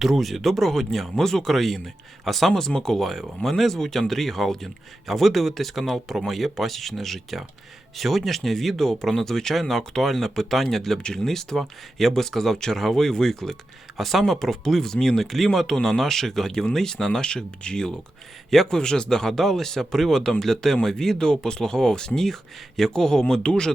Друзі, доброго дня! Ми з України, а саме з Миколаєва. Мене звуть Андрій Галдін, а ви дивитесь канал про моє пасічне життя. Сьогоднішнє відео про надзвичайно актуальне питання для бджільництва, я би сказав, черговий виклик, а саме про вплив зміни клімату на наших гадівниць, на наших бджілок. Як ви вже здогадалися, приводом для теми відео послугував сніг, якого ми дуже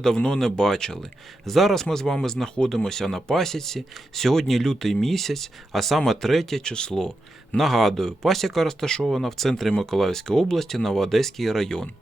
давно не бачили. Зараз ми з вами знаходимося на пасіці. Сьогодні лютий місяць, а саме третє число. Нагадую, пасіка розташована в центрі Миколаївської області Новоодеський район.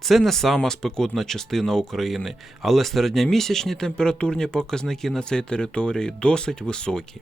Це не сама спекотна частина України, але середньомісячні температурні показники на цій території досить високі.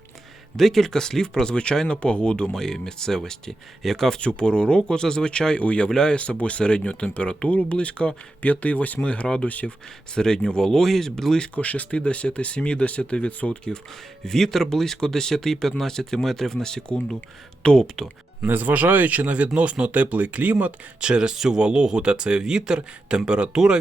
Декілька слів про звичайну погоду моєї місцевості, яка в цю пору року зазвичай уявляє собою середню температуру близько 5-8 градусів, середню вологість близько 60-70%, вітер близько 10-15 метрів на секунду. Тобто, Незважаючи на відносно теплий клімат, через цю вологу та цей вітер температура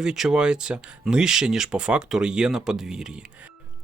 відчувається нижче, ніж по факту є на подвір'ї.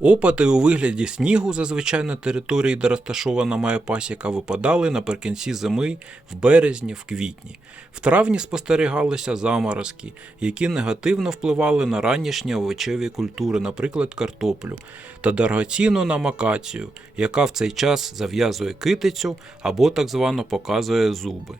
Опади у вигляді снігу зазвичай на території, де розташована моя пасіка, випадали наприкінці зими, в березні, в квітні. В травні спостерігалися заморозки, які негативно впливали на ранішні овочеві культури, наприклад, картоплю, та дорогоцінну намакацію, яка в цей час зав'язує китицю або так звано показує зуби.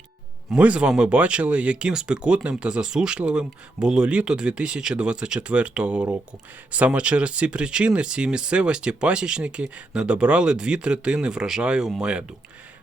Ми з вами бачили, яким спекотним та засушливим було літо 2024 року. Саме через ці причини в цій місцевості пасічники не добрали дві третини врожаю меду.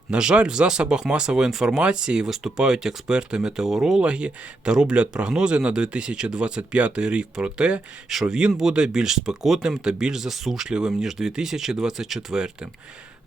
На жаль, в засобах масової інформації виступають експерти-метеорологи та роблять прогнози на 2025 рік про те, що він буде більш спекотним та більш засушливим, ніж 2024.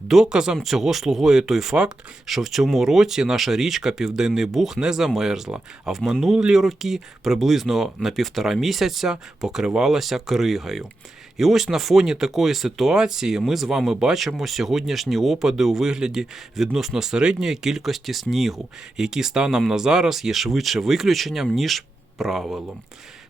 Доказом цього слугує той факт, що в цьому році наша річка Південний Буг не замерзла, а в минулі роки приблизно на півтора місяця покривалася кригою. І ось на фоні такої ситуації ми з вами бачимо сьогоднішні опади у вигляді відносно середньої кількості снігу, які станом на зараз є швидше виключенням, ніж правилом.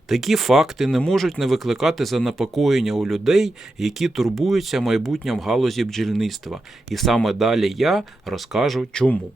Такі факти не можуть не викликати занепокоєння у людей, які турбуються майбутнім галузі бджільництва. І саме далі я розкажу чому.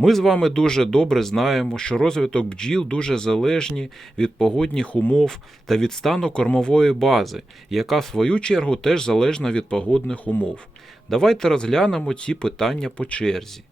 Ми з вами дуже добре знаємо, що розвиток бджіл дуже залежні від погодних умов та від стану кормової бази, яка в свою чергу теж залежна від погодних умов. Давайте розглянемо ці питання по черзі.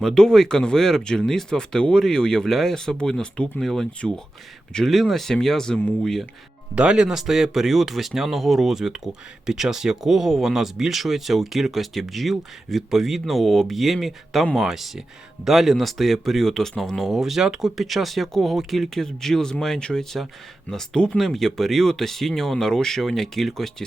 Медовий конвейер бджільництва в теорії уявляє собою наступний ланцюг. Бджоліна сім'я зимує. Далі настає період весняного розвитку, під час якого вона збільшується у кількості бджіл відповідно у об'ємі та масі. Далі настає період основного взятку, під час якого кількість бджіл зменшується. Наступним є період осіннього нарощування кількості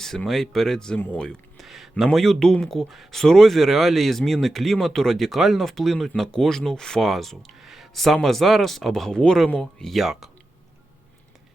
сімей перед зимою. На мою думку, сурові реалії зміни клімату радикально вплинуть на кожну фазу. Саме зараз обговоримо як.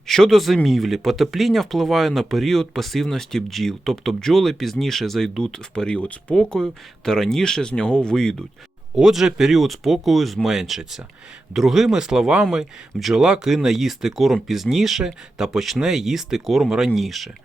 Щодо зимівлі, потепління впливає на період пасивності бджіл, тобто бджоли пізніше зайдуть в період спокою та раніше з нього вийдуть. Отже, період спокою зменшиться. Другими словами, бджола кине їсти корм пізніше та почне їсти корм раніше.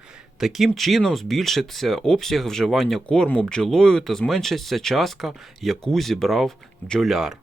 Таким чином збільшиться обсяг вживання корму бджолою та зменшиться частка, яку зібрав бджоляр.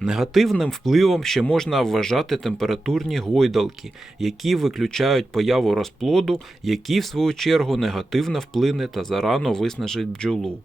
Негативним впливом ще можна вважати температурні гойдалки, які виключають появу розплоду, який в свою чергу негативно вплине та зарано виснажить бджолу.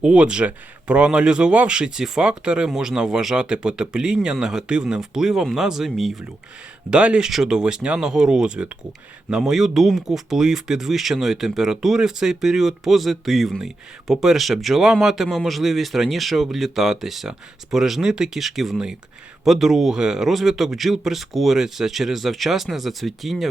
Отже, проаналізувавши ці фактори, можна вважати потепління негативним впливом на зимівлю. Далі щодо весняного розвитку. На мою думку, вплив підвищеної температури в цей період позитивний. По-перше, бджола матиме можливість раніше облітатися, спорожнити кишківник. По-друге, розвиток бджіл прискориться через завчасне зацвітіння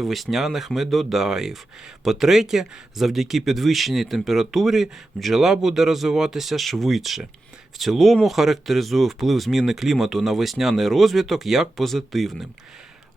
весняних медодаїв. По-третє, завдяки підвищеній температурі бджола буде розвиватися швидше. В цілому характеризую вплив зміни клімату на весняний розвиток як позитивним.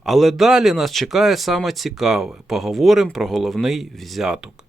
Але далі нас чекає саме цікаве поговоримо про головний взяток.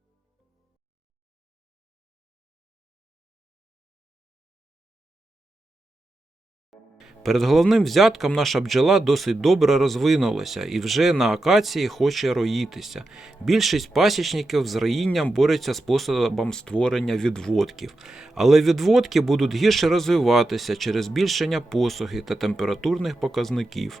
Перед головним взятком наша бджола досить добре розвинулася і вже на акації хоче роїтися. Більшість пасічників з роїнням бореться способом створення відводків, але відводки будуть гірше розвиватися через збільшення посухи та температурних показників.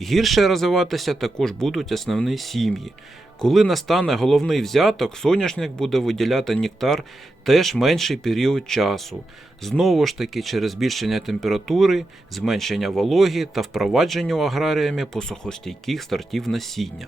Гірше розвиватися також будуть основні сім'ї. Коли настане головний взяток, соняшник буде виділяти нектар теж менший період часу. Знову ж таки, через збільшення температури, зменшення вологі та впровадження аграріями посухостійких сортів насіння.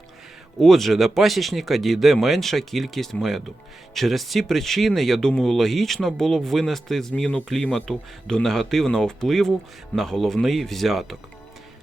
Отже, до пасічника дійде менша кількість меду. Через ці причини, я думаю, логічно було б винести зміну клімату до негативного впливу на головний взяток.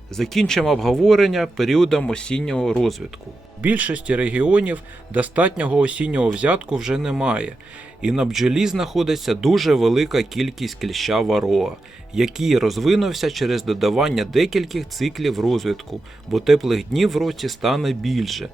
Закінчимо обговорення періодом осіннього розвитку. В більшості регіонів достатнього осіннього взятку вже немає, і на бджолі знаходиться дуже велика кількість кліща вароа, який розвинувся через додавання декількох циклів розвитку, бо теплих днів в році стане більше.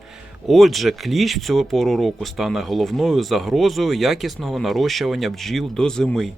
Отже, кліщ в цю пору року стане головною загрозою якісного нарощування бджіл до зими.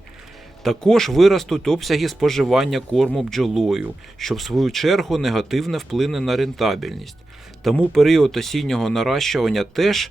Також виростуть обсяги споживання корму бджолою, що в свою чергу негативно вплине на рентабельність. Тому період осіннього наращування теж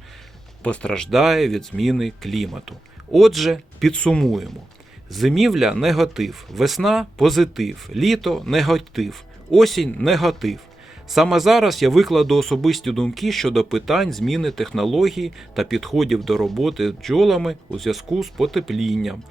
постраждає від зміни клімату. Отже, підсумуємо: зимівля негатив, весна позитив, літо негатив, осінь негатив. Саме зараз я викладу особисті думки щодо питань зміни технологій та підходів до роботи з бджолами у зв'язку з потеплінням.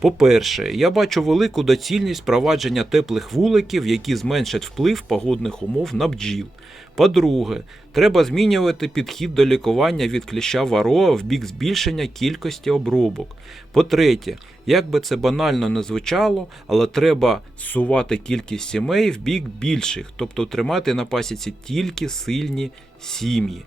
По-перше, я бачу велику доцільність впровадження теплих вуликів, які зменшать вплив погодних умов на бджіл. По-друге, треба змінювати підхід до лікування від кліща вароа в бік збільшення кількості обробок. По-третє, як би це банально не звучало, але треба зсувати кількість сімей в бік більших, тобто тримати на пасіці тільки сильні сім'ї.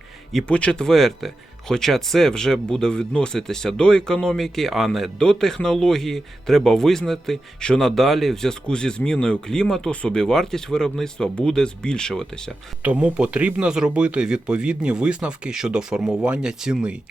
І по-четверте, Хоча це вже буде відноситися до економіки, а не до технології, треба визнати, що надалі, в зв'язку зі зміною клімату, собівартість виробництва буде збільшуватися. Тому потрібно зробити відповідні висновки щодо формування ціни.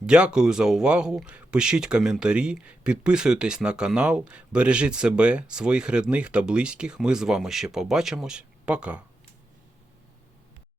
Дякую за увагу. Пишіть коментарі, підписуйтесь на канал, бережіть себе, своїх рідних та близьких. Ми з вами ще побачимось. Пока.